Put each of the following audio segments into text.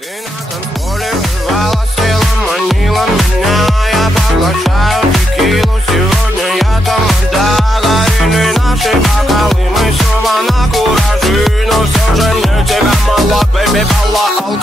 Ты на танцполе вырвалась, тело манила меня. Я поглощаю текилу, сегодня я там отдала. Горели наши бокалы, мы снова на куражи. Но все же мне тебя мало, бэби, балла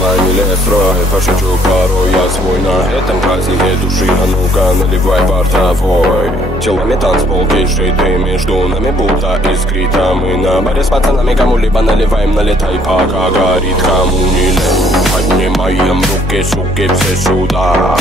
милее строй, пошучу порой Я свой на этом празднике души А ну-ка наливай бортовой. Телами танцпол кишит и между нами будто искрит А мы на баре с пацанами кому-либо наливаем. Налетай пока горит, кому не лень Поднимаем руки, суки, все сюда.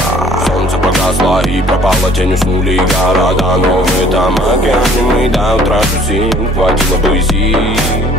Солнце погасло и пропало, тень уснули города Но в этом океане мы до утра тусим Хватило бы сил.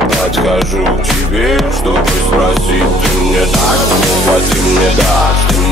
Подхожу к тебе, чтобы спросить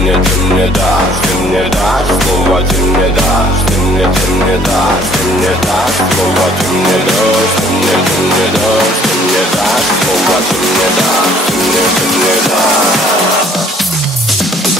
мне, ты мне дашь, ты мне дашь Снова ты мне дашь, ты мне, ты мне дашь Ты мне дашь, снова ты мне дашь Ты мне, ты мне дашь, ты мне дашь Снова ты мне дашь, ты мне, ты мне дашь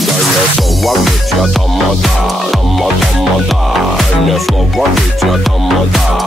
Дай мне слово, ведь я тамада, тама, тамада Дай мне слово, ведь я тамада,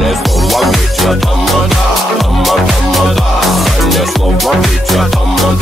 тамада Дай мне слово, ведь я тамада, тама, тамада Дай мне слово, ведь я тамада,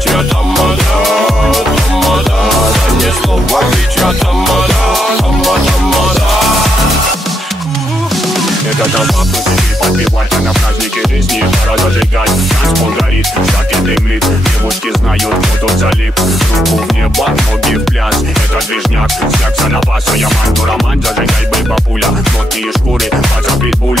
знают, кто тут залип. Руку в небо, ноги в пляс, это движняк Секса на паса, я манду роман, зажигай, бэй, бабуля. Плотные шкуры, паца питбули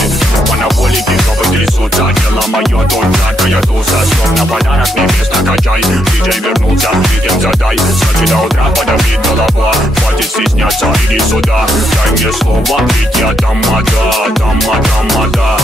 Анаболики, жопы трясутся, дело мое, тут жаркая туса. Сок на подарок, небес накачай, диджей вернулся, ритм задай. Сочи до утра, подавит голова, хватит стесняться, иди сюда. Дай мне слово, ведь я тамада, тама, тамада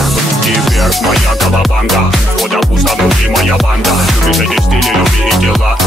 Руки вверх, моя колобанга Входа пусто, внутри моя банда. Любишь эти стили, люби и дела